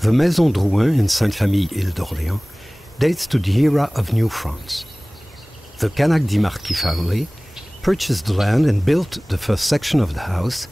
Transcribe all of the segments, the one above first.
The Maison Drouin in Sainte-Famille, Ile d'Orléans, dates to the era of New France. The Canac-dit-Marquis family purchased the land and built the first section of the house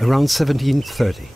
around 1730.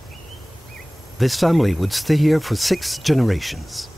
This family would stay here for six generations.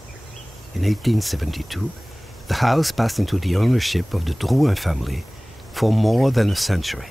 In 1872, the house passed into the ownership of the Drouin family for more than a century.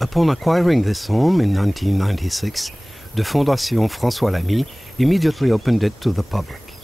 Upon acquiring this home in 1996, the Fondation François Lamy immediately opened it to the public.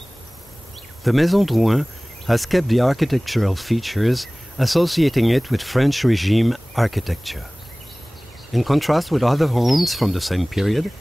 The Maison Drouin has kept the architectural features associating it with French regime architecture. In contrast with other homes from the same period,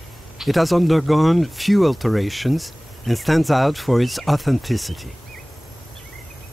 it has undergone few alterations and stands out for its authenticity.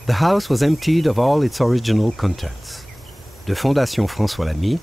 The house was emptied of all its original contents. The Fondation François Lamy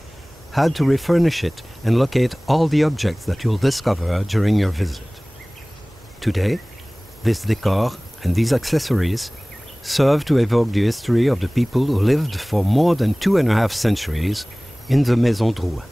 had to refurnish it and locate all the objects that you'll discover during your visit. Today, this decor and these accessories serve to evoke the history of the people who lived for more than two and a half centuries in the Maison Drouin.